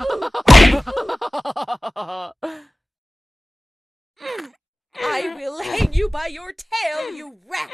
I will hang you by your tail, you rat!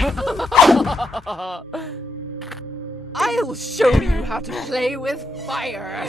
Ha ha ha ha ha ha! I'll show you how to play with fire.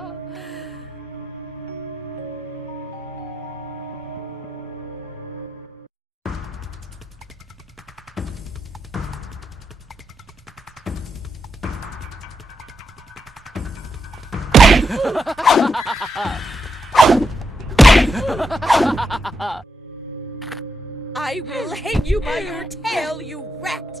I will hang you by your tail, you rat!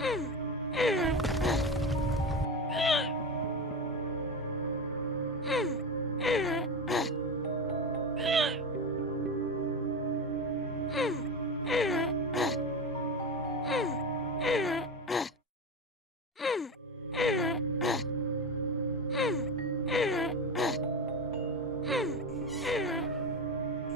Mm-hmm.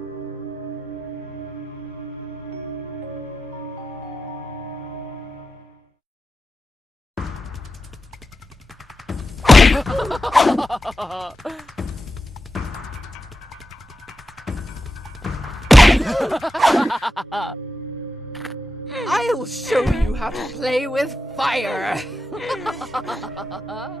I'll show you how to play with fire.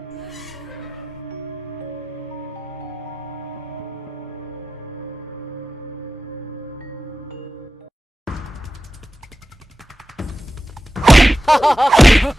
I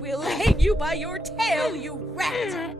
will hang you by your tail, you rat!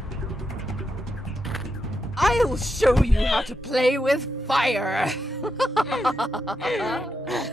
I'll show you how to play with fire.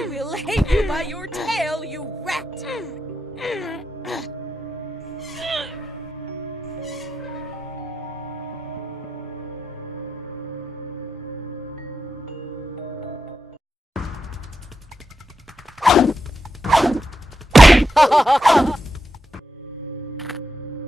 I will hang you by your tail, you rat!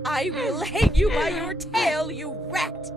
I will hang you by your tail, you rat!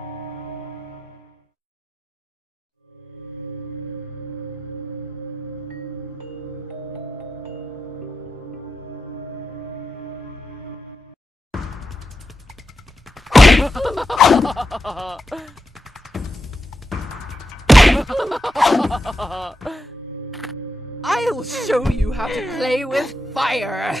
I'll show you how to play with fire!